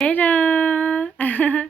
Era.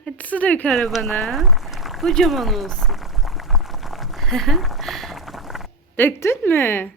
Hadi su dök arabana. Kocaman olsun. Döktün mü?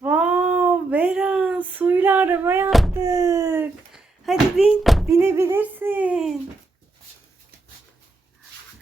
Wow, Vera suyla araba yaptık. Hadi bin, binebilirsin.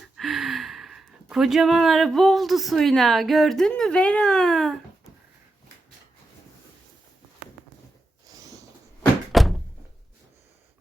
Kocaman araba oldu suyla. Gördün mü Vera?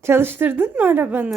Çalıştırdın mı arabanı?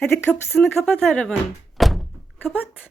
Hadi kapısını kapat arabanın. Kapat.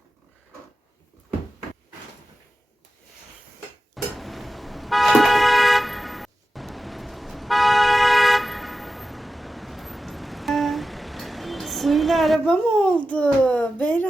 Suyla araba mı oldu? Bera.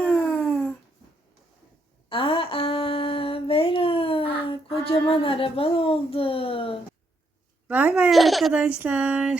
Kocaman araban oldu. Bay bay arkadaşlar.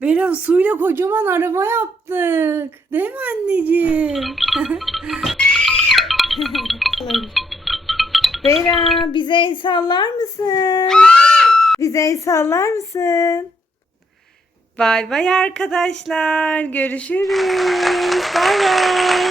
Bera suyla kocaman araba yaptık. Değil mi anneciğim? Bera bize el sallar mısın? Bize el sallar mısın? Bay bay arkadaşlar. Görüşürüz. Bay bay.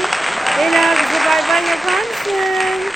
Bela bize bay bay yapar mısın?